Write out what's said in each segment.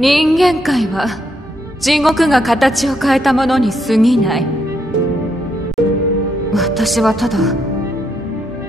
人間界は地獄が形を変えたものに過ぎない。私はただ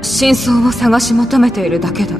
真相を探し求めているだけだ。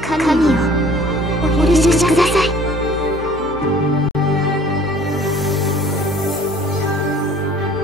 神よお許しください。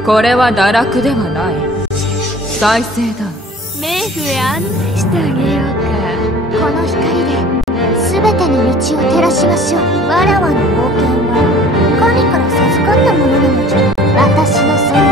これは堕落ではない再生だ。冥府へ案内してあげようか。この光で全ての道を照らしましょう。わらわの冒険は神から授かったものなのじゃ。私の存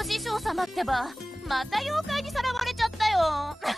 お師匠様ってばまた妖怪にさらわれちゃったよ。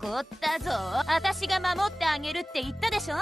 こったぞ。私が守ってあげるって言ったでしょ？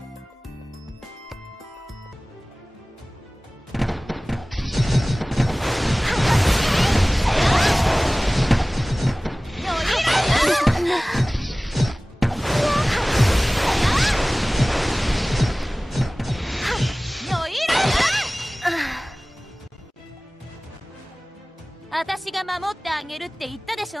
が守ってあげるって言ったでしょ？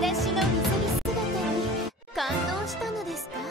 私の水着姿に感動したのですか？